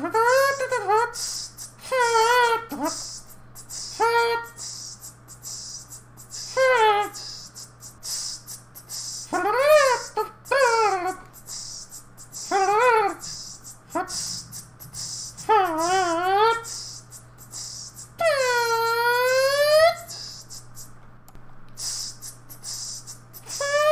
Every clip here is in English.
Be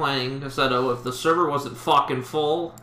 playing Assetto if the server wasn't fucking full.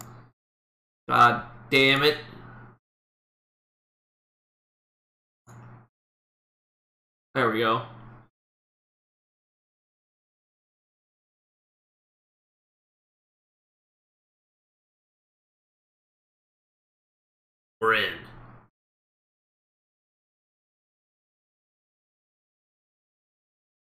God damn it.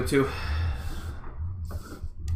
You up to?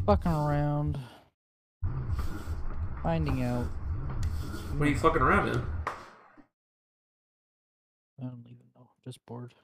Fucking around. Finding out. What are you fucking around in? I don't even know. Just bored.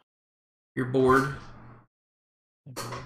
You're bored. I'm bored.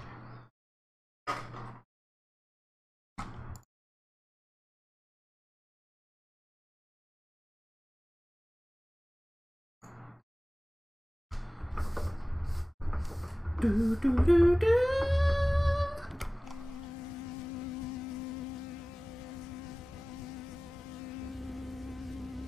Do, do, do, do.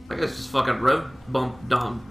I guess just fucking rev bump dump.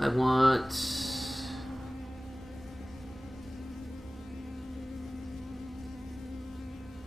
I want.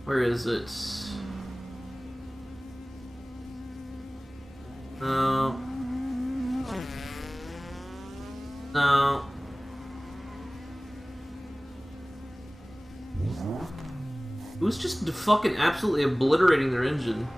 Where is it? No. No. Who's just fucking absolutely obliterating their engine?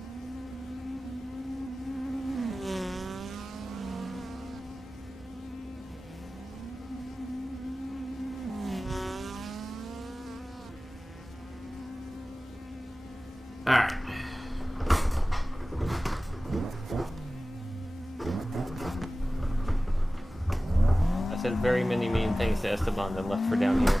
Very many mean things to Esteban, then left for down here.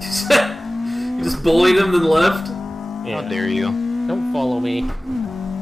you just bullied him then left? Yeah. How dare you? Don't follow me.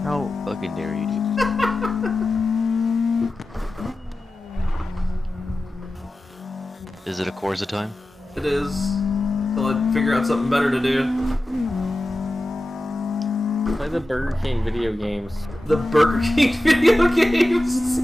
How fucking dare you, dude? Is it a Corsa time? It is. Till I figure out something better to do. Play the Burger King video games. The Burger King video games!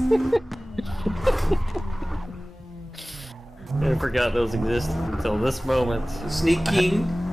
Forgot those existed until this moment. Sneaking.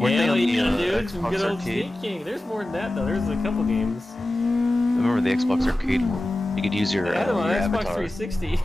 Yeah, on the, yeah, uh, dude. Xbox good old Arcade? Sneak There's more than that though. There's a couple games. I remember the Xbox Arcade one. You could use your, I had uh, your Xbox avatar. 360. Trade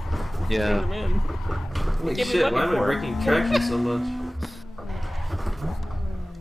Yeah. them in. Holy Give shit, why am I breaking traction so much?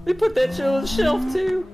They put that shit on the shelf too.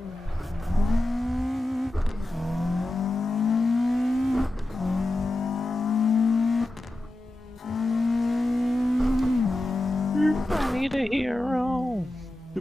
I need a hero.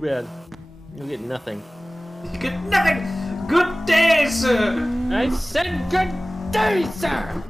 Too bad. You'll get nothing. You get nothing! Good day, sir! I said good day, sir!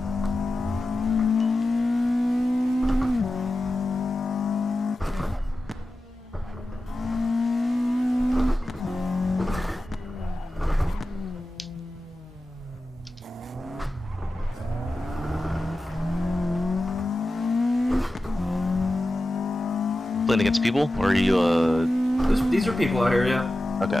playing against people, or are you uh? There's, these are people out here, yeah. Okay.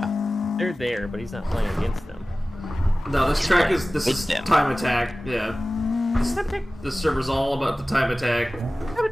They're there, but he's not playing against them. No, this track is this is them. time attack. Yeah. This, this server's all about the time attack.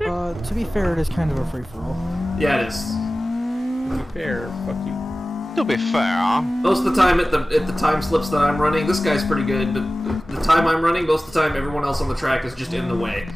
Uh, to be fair, it is kind of a free for all. Yeah, it is. To be fair, fuck you. To be fair, Most of the time at the at the time slips that I'm running, this guy's pretty good, but the time I'm running, most of the time everyone else on the track is just in the way.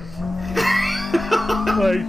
Like,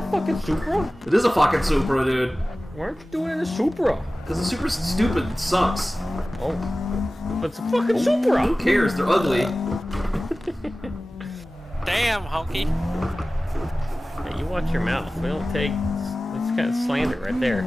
that fucking Supra? It is a fucking Supra, dude. Why aren't you doing it in a Supra? Because the Supra's stupid, it sucks. Oh, but it's a fucking Supra. Who cares? They're ugly. Damn, honky. Hey, you watch your mouth. We don't take. It's kind of slander right there.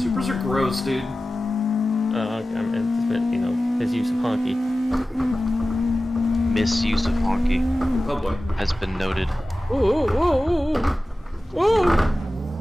Supras are gross, dude. Uh, I meant, you know, his use of honky. Misuse of honky Oh boy. has been noted. Ooh, ooh, ooh, ooh, ooh.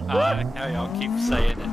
Uh, now y'all keep saying it.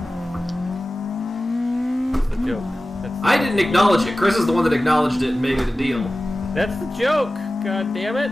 That's the joke. That's, I didn't acknowledge it. Chris is the one that acknowledged it and made it a deal. that's the joke. God damn it.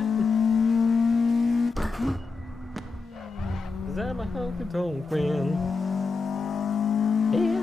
Cause I'm honky tonk man. And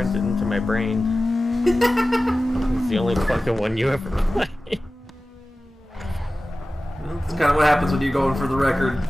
imprinted into my brain. it's the only fucking one you ever play. That's kind of what happens when you're going for the record.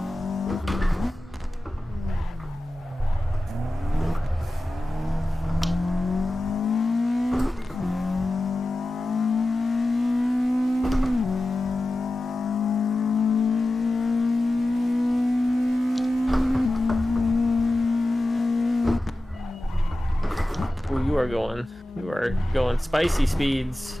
Oh, you are going. You are going spicy speeds.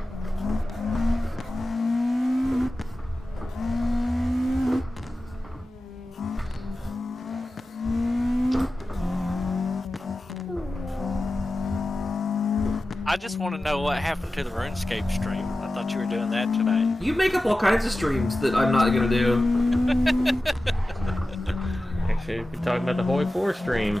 I just want to know what happened to the RuneScape stream. I thought you were doing that tonight. You make up all kinds of streams that I'm not gonna do. Actually, we could talk about the Hoi 4 stream.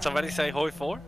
Somebody say Hoi 4?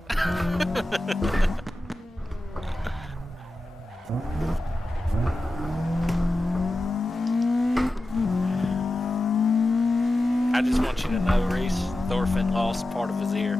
I just want you to know, Reese, Thorfinn lost part of his ear.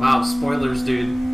Wow, spoilers, dude.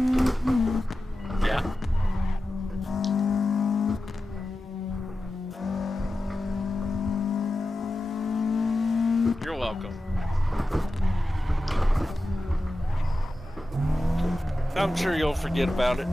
Forget about it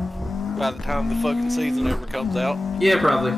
by the time the fucking season ever comes out. Yeah, probably.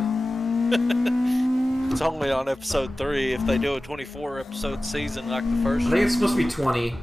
It's only on episode 3 if they do a 24 episode season like the first I think it's supposed to be 20.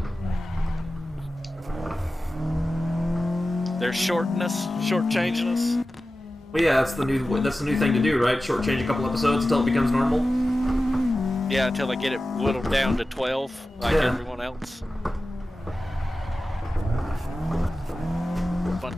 They're shorting us, shortchanging us. But yeah, that's the new that's the new thing to do, right? Shortchange a couple episodes until it becomes normal. Yeah, until they get it whittled down to 12 like Yeah. everyone else.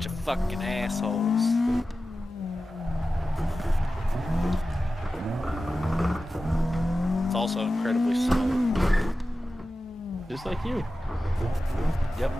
Bunch of fucking assholes. It's also incredibly slow. Just like you. Yep.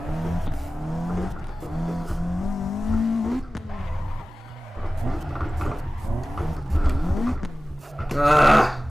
Ah,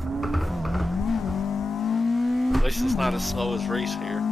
At least it's not as slow as Reese here.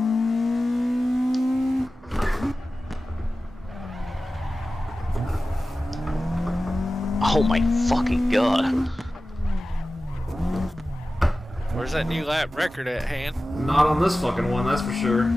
Oh my fucking god. Where's that new lap record at, hand? Not on this fucking one, that's for sure.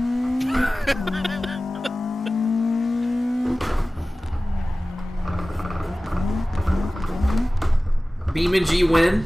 BeamNG win.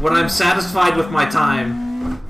When I'm satisfied with my time.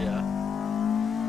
Yeah.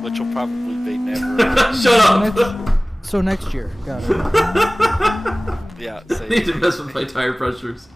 Which will probably be never. Shut up! So next, so next year. Got it. yeah, I need see. to mess with my tire pressures.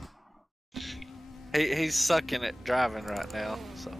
He, he's sucking at driving right now, so.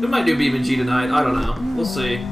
We might do BeamNG tonight. I don't know. We'll see.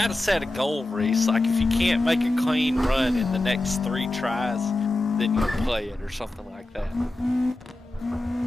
You gotta set a goal, Reese. Like, if you can't make a clean run in the next three tries, then you play it or something like that.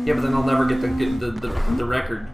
Yeah, but then I'll never get the get the, the, the record.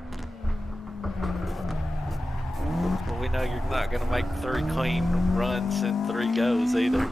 Well, we know you're not gonna make three clean runs in three goes either.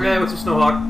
Hey, what's up, Snowhawk?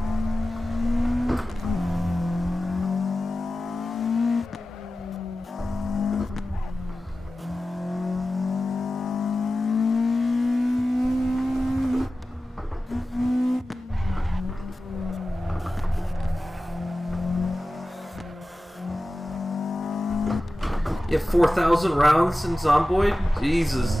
You have 4,000 rounds in Zomboid? Jesus.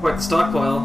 Quite the stockpile.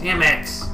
Damn it!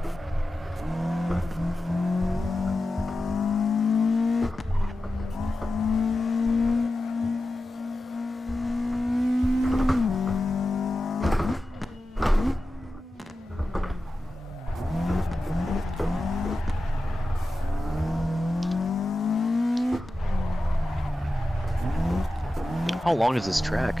How long is this track?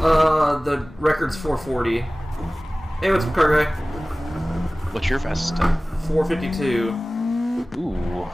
Uh, the record's 440. Hey, what's up, car guy? What's your fastest time? 452. Ooh.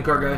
How car guy?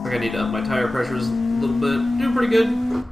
I think I need to up my tire pressures a little bit. Doing pretty good.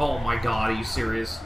Oh my god, are you serious?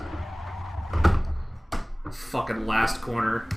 Fucking last corner.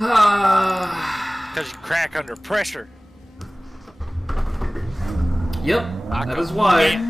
Ah. Because you crack under pressure. Yep, Like that is why.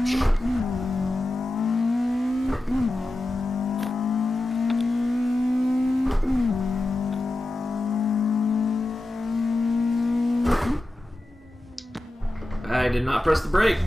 I did not press the brake.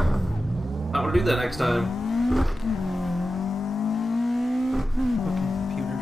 To do that next time. Fucking computer.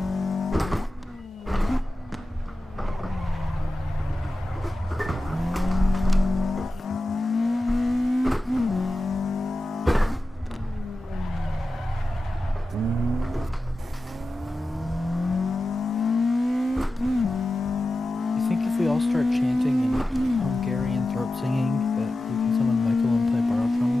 You think if we all start chanting and Hungarian throat singing that we can summon Michael and play Borrow Trauma?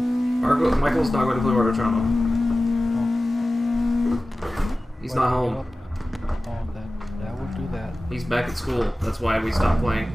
Marco, Michael's not going to play Barotrauma. He's Why not not home. Oh, that that would do that. He's back at school. That's why we stopped playing.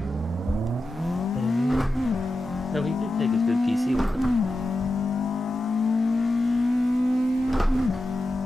Mm-hmm. No, he did take his good PC with him.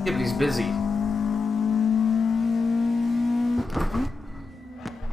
Yeah, but he's busy.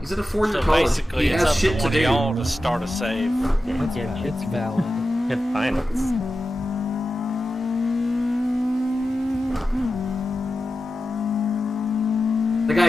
He's at a four-year So college. basically, He it's has up shit to to one of do. y'all to start a save. Yeah, It's, yeah, va- it's to valid. At finals.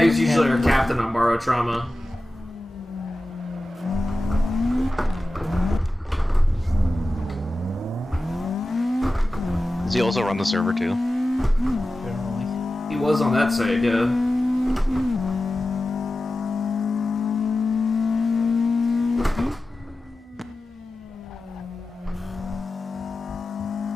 The guy who's usually our captain on Barotrauma. Does he also run the server too? Generally. He was on that side, yeah.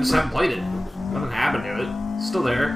I just haven't played it. Nothing happened to it. It's still there.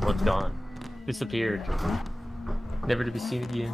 Well, it's gone. Disappeared. Never to be seen again.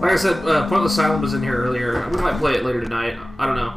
Like I said, uh, Pointless Asylum was in here earlier. We might play it later tonight. I don't know.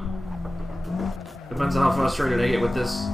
Depends on how frustrated I get with this.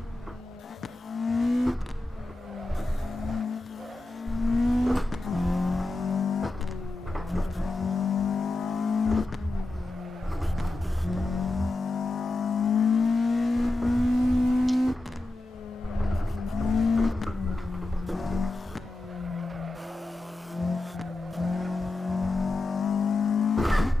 you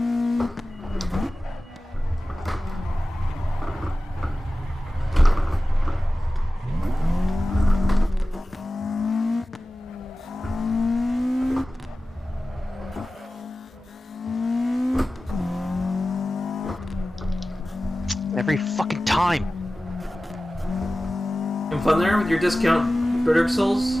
fun there with your discount Dark Souls?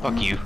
Fuck you.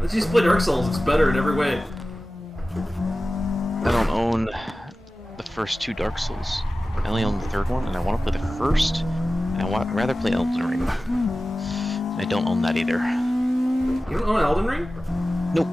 Let's just play Dark Souls. It's better in every way. I don't own the first two Dark Souls. I only own the third one, and I want to play the first. And I would rather play Elden Ring. I don't own that either. You don't own Elden Ring? Nope.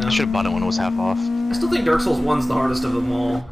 No. I should have bought it when it was half off. I still think Dark Souls 1's the hardest of them all.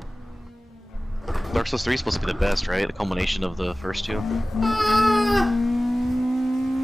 Dark Souls 3 is supposed to be the best, right? The culmination of the first two. In Ah.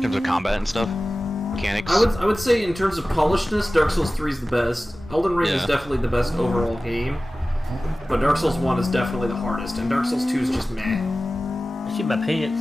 terms of combat and stuff. Mechanics. I would I would say in terms of polishedness, Dark Souls 3 is the best. Elden Ring is definitely the best overall game. But Dark Souls 1 is definitely the hardest, and Dark Souls 2 is just meh. I shit my pants.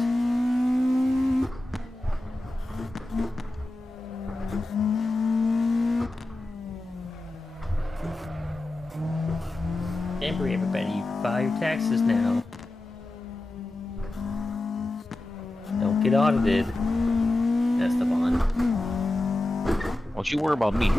Worry about me.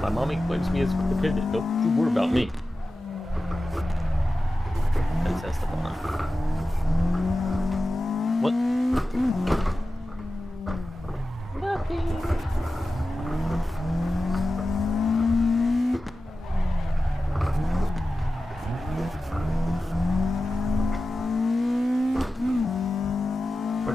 My mommy claims me as independent. Don't you worry about me. That's Esteban. What?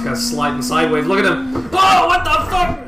God, this guy's sliding sideways. Look at him. Oh, what the fuck?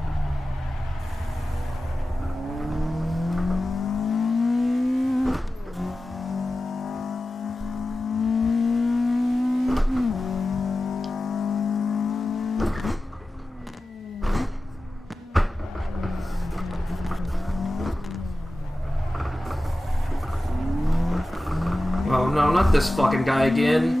This fucking guy again.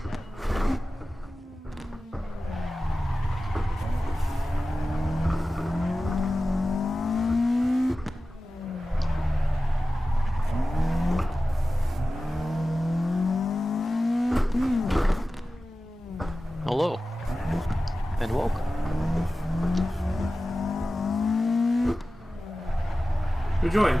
Who joined?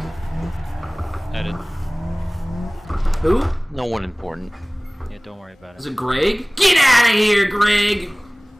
I did. Who? No one important. Yeah, don't worry about Is it. it Greg? Get out of here, Greg!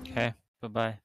Okay, bye bye.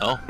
Oh,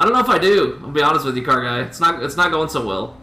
I don't know if I do. I'll be honest with you, car guy. It's not. It's not going so well.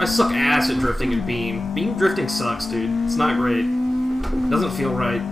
I suck ass at drifting and beam. Beam drifting sucks, dude. It's not great. Doesn't feel right.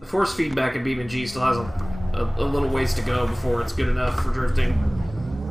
The force feedback in BeamNG still has a, a, a little ways to go before it's good enough for drifting,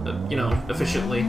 uh, you know, efficiently.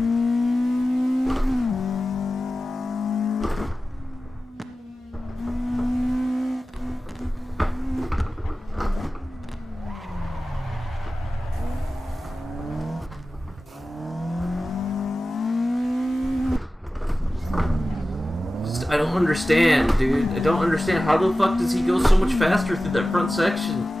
Just, I don't understand, dude. I don't understand. How the fuck does he go so much faster through that front section?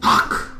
Fuck!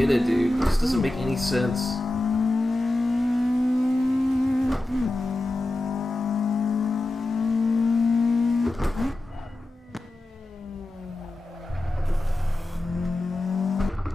It, dude. This doesn't make any sense.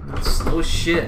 That's slow as shit.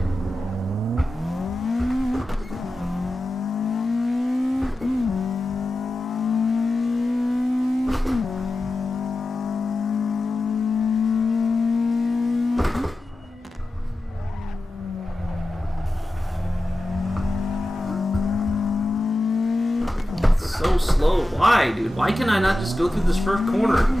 It's so slow. Why, dude? Why can I not just go through this first corner?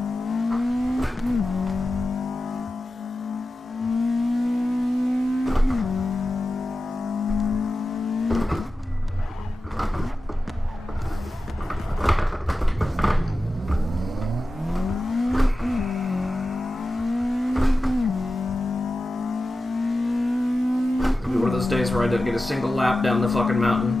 One of those days where I don't get a single lap down the fucking mountain.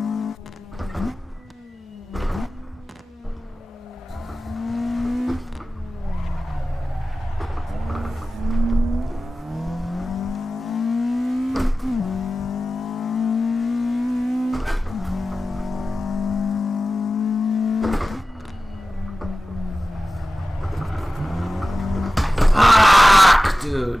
Dude.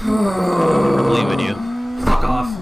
I believe in you. Fuck off.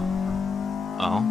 Oh.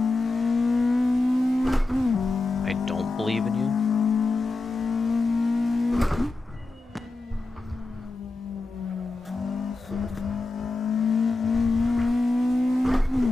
I don't believe in you.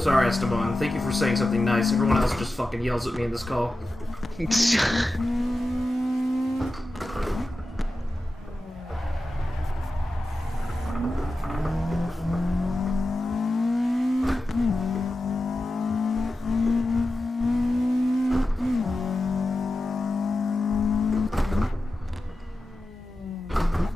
Sorry, Esteban. Thank you for saying something nice. Everyone else just fucking yells at me in this call.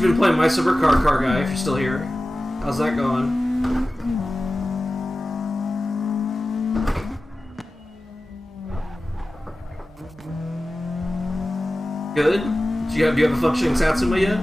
you've been playing My Summer Car Car guy. If you're still here, how's that going? Good. Do you have do you have a functioning Satsuma yet?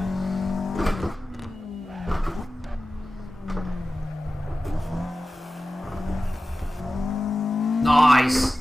Nice.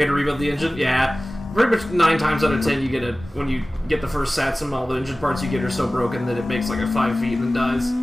You had to rebuild the engine? Yeah. Pretty much nine times out of ten, you get it when you get the first Satsuma. All the engine parts you get are so broken that it makes like a five feet and then dies.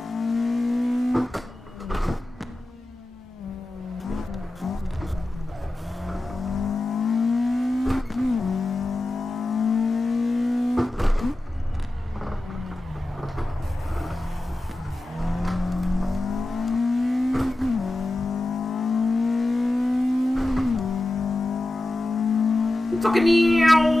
Fucking meow.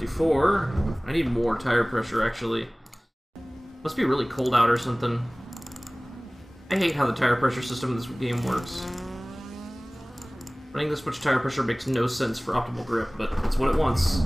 54. I need more tire pressure, actually. Must be really cold out or something. I hate how the tire pressure system in this game works. Running this much tire pressure makes no sense for optimal grip, but it's what it wants.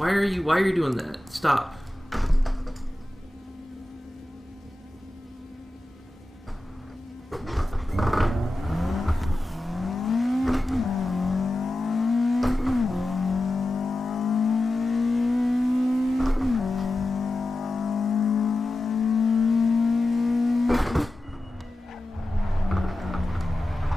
Why are you why are you doing that? Stop.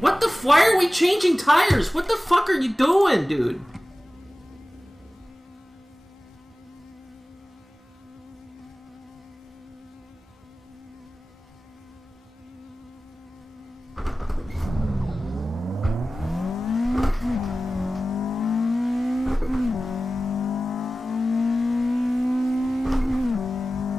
What the why are we changing tires? What the fuck are you doing, dude?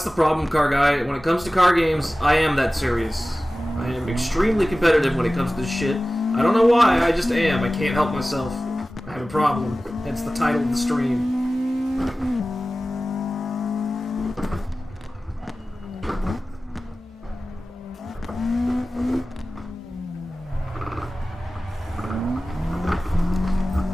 That's the problem, car guy. When it comes to car games, I am that serious. I am extremely competitive when it comes to this shit. I don't know why, I just am. I can't help myself. I have a problem. Hence the title of the stream.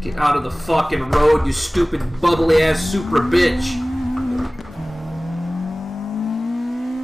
Get out of the fucking road, you stupid bubbly ass Supra bitch.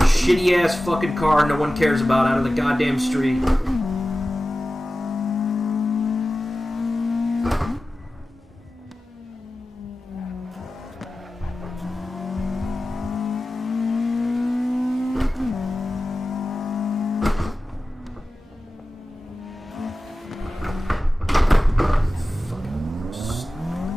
Shitty ass fucking car no one cares about out of the goddamn street.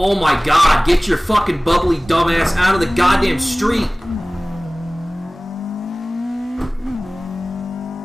Oh my god, get your fucking bubbly dumbass out of the goddamn street!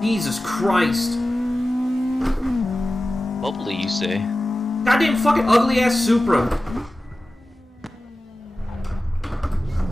Jesus Christ. Bubbly, you say? Goddamn fucking ugly ass Supra.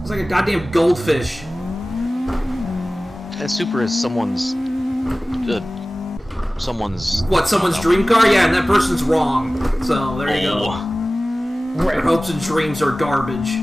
It's like a goddamn goldfish. That Supra is someone's. Uh, someone's. What, someone's dream car? Yeah, and that person's wrong. So, there you go. Oh, Their hopes and dreams are garbage.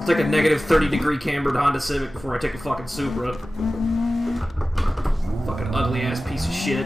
I'll take a negative 30 degree cambered Honda Civic before I take a fucking Supra. Fucking ugly ass piece of shit.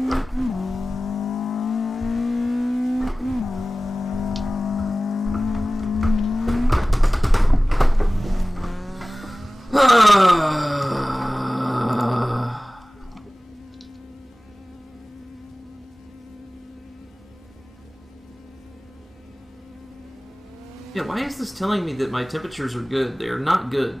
Yeah, is this telling me that my temperatures are good? They are not good.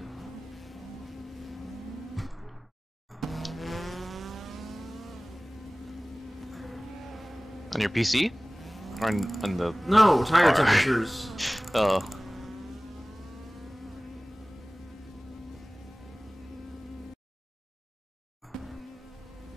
on your PC? Or on, on the. No, tire Alright. temperatures. Oh,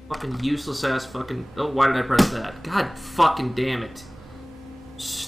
Fucking useless ass fucking. Oh, why did I press that? God fucking damn it.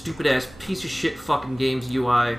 Stupid ass piece of shit fucking games UI.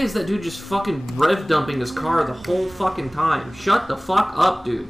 Why is that dude just fucking rev dumping his car the whole fucking time? Shut the fuck up, dude.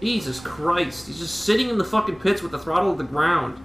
Jesus Christ. He's just sitting in the fucking pits with the throttle to the ground.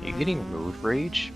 Are you getting road rage?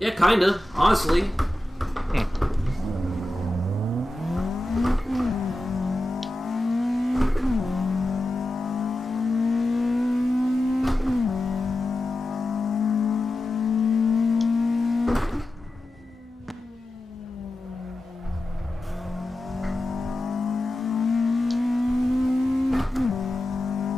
Yeah, kinda, honestly. You've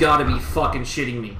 gotta be fucking shitting me.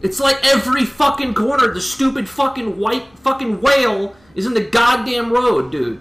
It's like every fucking corner, the stupid fucking white fucking whale is in the goddamn road, dude.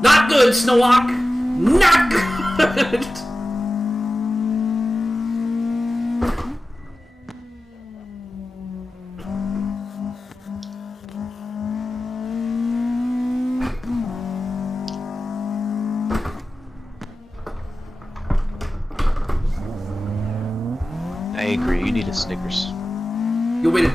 Not good, Snowhawk!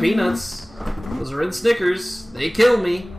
Peanuts. Those are in Snickers. They kill me.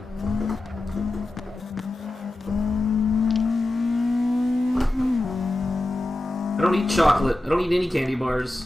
I don't eat chocolate. I don't eat any candy bars.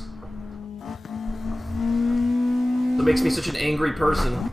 That makes me such an angry person.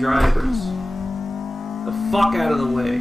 Drivers. The fuck out of the way.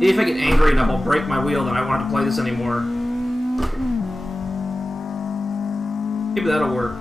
If I get angry enough, I'll break my wheel, then I won't have to play this anymore. Maybe that'll work.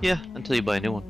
Yeah, until you buy a new one.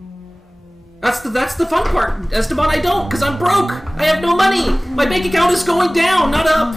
That's the that's the fun part, Esteban. I don't, cause I'm broke. I have no money. My bank account is going down, not up.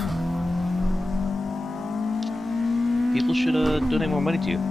People should uh, donate more money to you.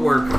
How does work?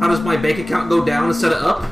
How does my bank account go down instead of up?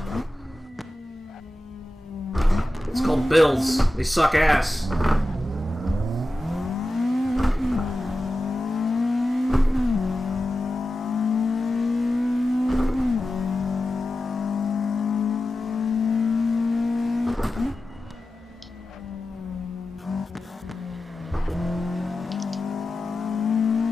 It's called bills. They suck ass.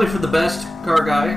Probably for the best, car guy.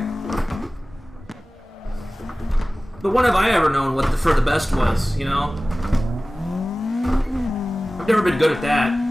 But when have I ever known what the for the best was, you know? I've never been good at that.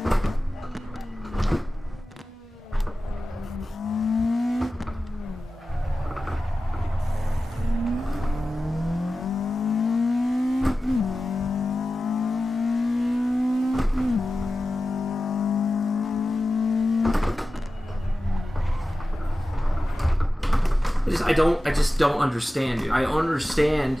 I don't I just don't understand, dude. I understand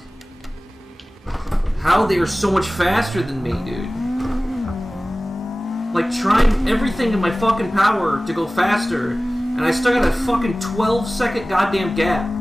how they are so much faster than me, dude. Like trying everything in my fucking power to go faster, and I still got a fucking 12 second goddamn gap.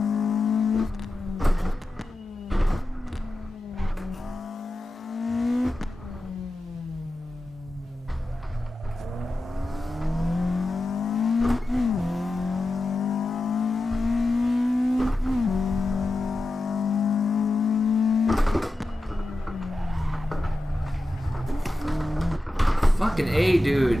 A, dude.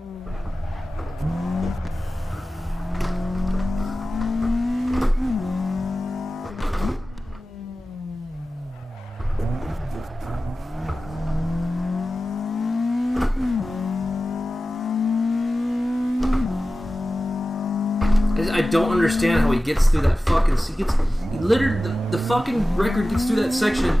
I don't understand how he gets through that fucking. He gets. He literally. The, the fucking record gets through that section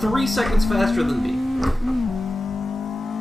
three seconds faster than me.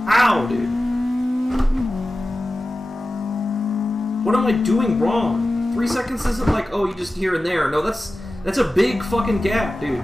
How, dude? What am I doing wrong? Three seconds isn't like, oh, you just here and there. No, that's that's a big fucking gap, dude.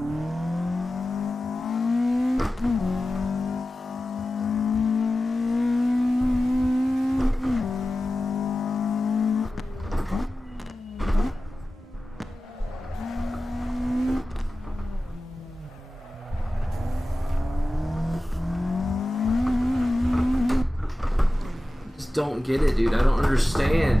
Get it, dude. I don't understand.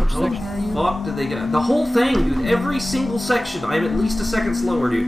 Which How section are the you? fuck did they get the whole thing, dude? Every single section, I'm at least a second slower, dude.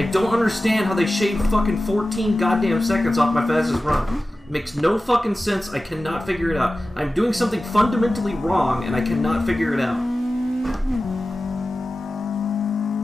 I don't understand how they shaved fucking 14 goddamn seconds off my fastest run. It makes no fucking sense. I cannot figure it out. I'm doing something fundamentally wrong, and I cannot figure it out.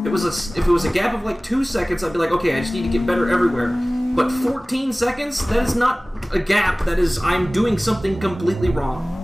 It was a, if it was a gap of like two seconds, I'd be like, okay, I just need to get better everywhere. But 14 seconds? That is not a gap. That is, I'm doing something completely wrong.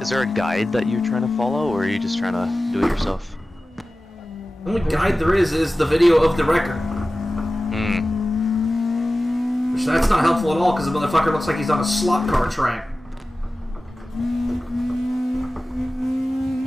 Is there a guide that you're trying to follow, or are you just trying to do it yourself? The only guide there is is the video of the record. Hmm. Which that's not helpful at all because the motherfucker looks like he's on a slot car track.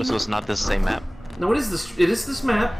So it's not the same map, No, it is this. It is this map.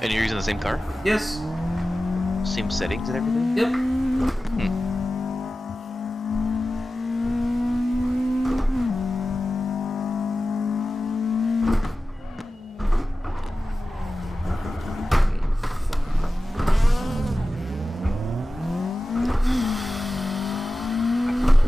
and you're using the same car, Yes. same settings and everything. Yep.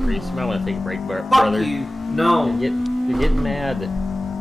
Reese, you might want to take a break, bro- Fuck brother. you. You're, No. get, you're getting mad.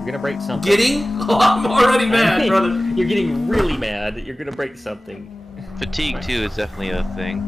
You're gonna break something. Getting? Oh, I'm already mad, brother. You're getting really mad. You're gonna break something. Fatigue too is definitely a thing.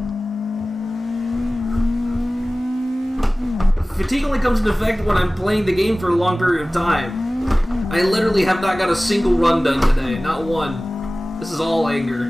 Fatigue only comes into effect when I'm playing the game for a long period of time. I literally have not got a single run done today. Not one. This is all anger.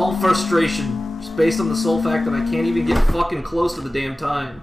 All frustration. Just based on the sole fact that I can't even get fucking close to the damn time.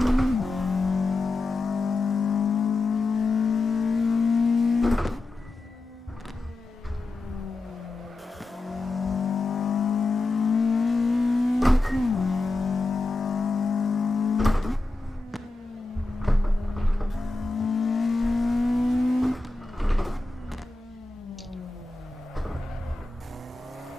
Ay,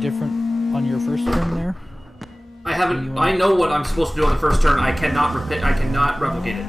to say what I see different on your first turn there? I haven't. I know what I'm supposed to do on the first turn. I cannot repeat. I cannot replicate it.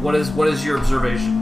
What is what is your observation?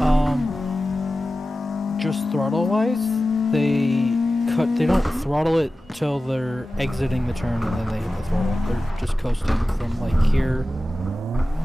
Um, just throttle wise, they cut. They don't throttle it till they're exiting the turn, and then they hit the throttle. They're just coasting from like here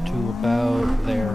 to about there.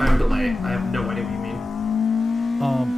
I'm delay. I have no idea what you mean. Um.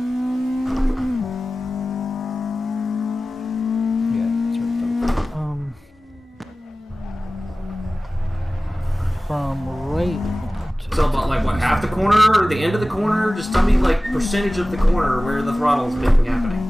Percentage of the corner where the throttle is making happening.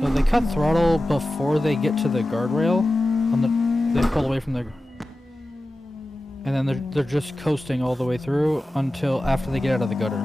So they cut throttle before they get to the guardrail. On the, they pull away from the, and then they're they're just coasting all the way through until after they get out of the gutter.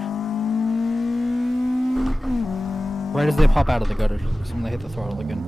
Right as they pop out of the gutter, is when they hit the throttle again.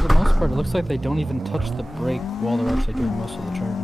For the most part, it looks like they don't even touch the brake while they're actually doing most of the turn.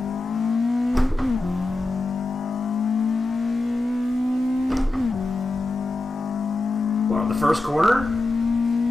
What on the first corner?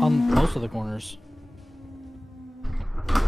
On most of the corners.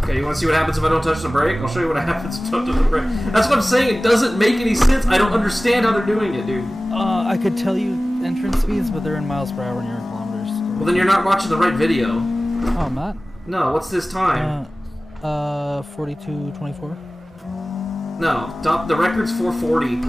Okay, you want to see what happens if I don't touch the brake? I'll show you what happens if I don't touch the brake. That's what I'm saying. It doesn't make any sense. I don't understand how they're doing it, dude. Uh, I could tell you entrance speeds, but they're in miles per hour and you're in kilometers. Well, then you're not watching the right video. Oh, I'm not. No, what's this time? Uh, uh, 42, 24. No, top, the record's 440.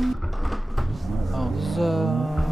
Oh, this is, uh...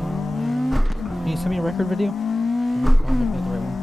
Can you send me a record video? I'm looking at the right one.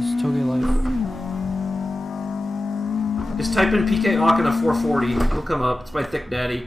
This is Touge Life. Just type in PK Akina 440. It'll come up. It's by Thick Daddy.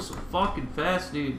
So fucking fast, dude?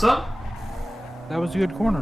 What's up? That was a good corner.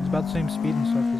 It's about the same speed and stuff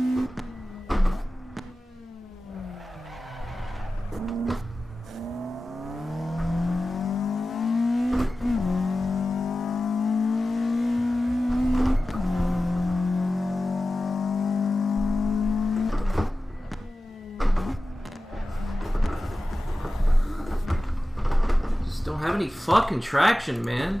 any fucking traction, man.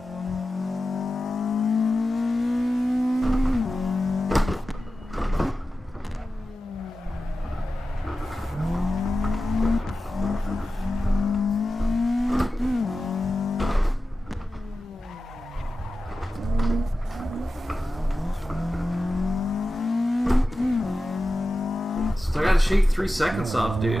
Three seconds off, dude.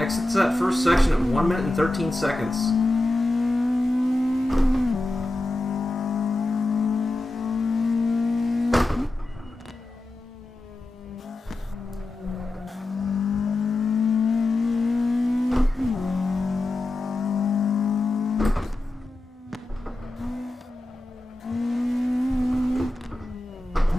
Exits that first section at 1 minute and 13 seconds.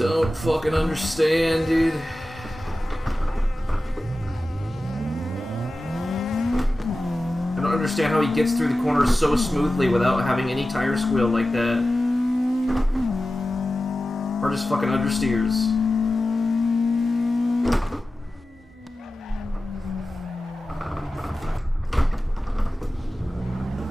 Don't fucking understand, dude. I don't understand how he gets through the corners so smoothly without having any tire squeal like that. Or just fucking understeers.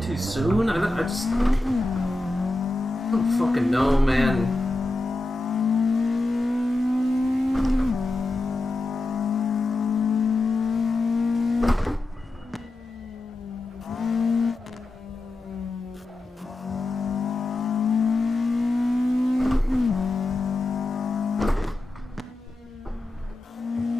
Too soon. I, I just.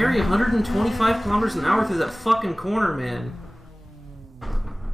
Carry 125 kilometers an hour through that fucking corner, man?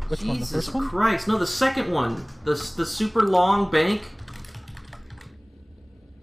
Which Jesus one? Christ! No, the second one. The the super long bank.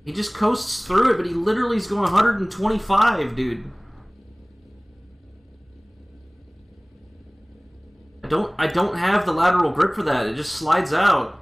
He just coasts through it, but he literally is going 125, dude. I don't I don't have the lateral grip for that. It just slides out.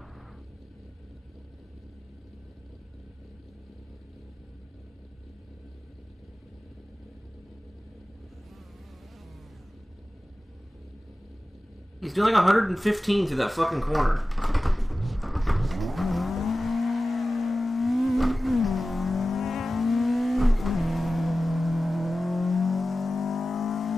He's doing like 115 through that fucking corner.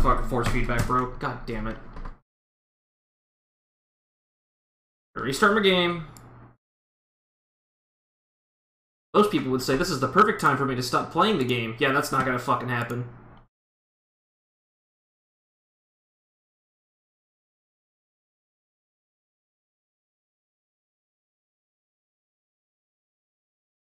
Fucking force feedback broke. God damn it. Restart my game. Most people would say this is the perfect time for me to stop playing the game. Yeah, that's not gonna fucking happen.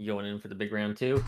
You going in for the big round two?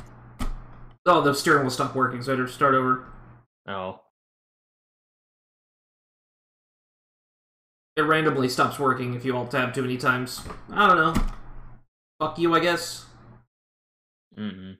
Oh, the steering will stop working, so I had to start over. Oh. It randomly stops working if you alt tab too many times. I don't know. Fuck you, I guess. Mm-mm.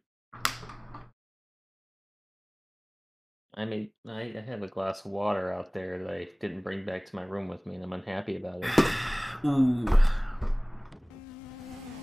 I I I have a glass of water out there that I didn't bring back to my room with me, and I'm unhappy about it. Ooh.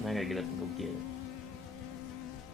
I gotta get up and go get it.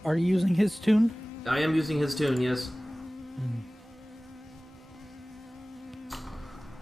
Are you using his tune? I am using his tune, yes.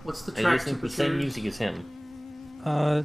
What's the I track listen to the same music as him. Uh,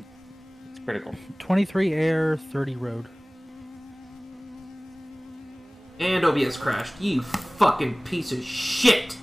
It's critical. 23 air, 30 road. And OBS crashed. You fucking piece of shit!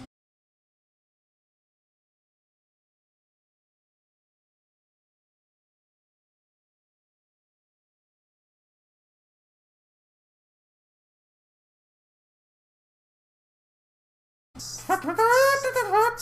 Yeah.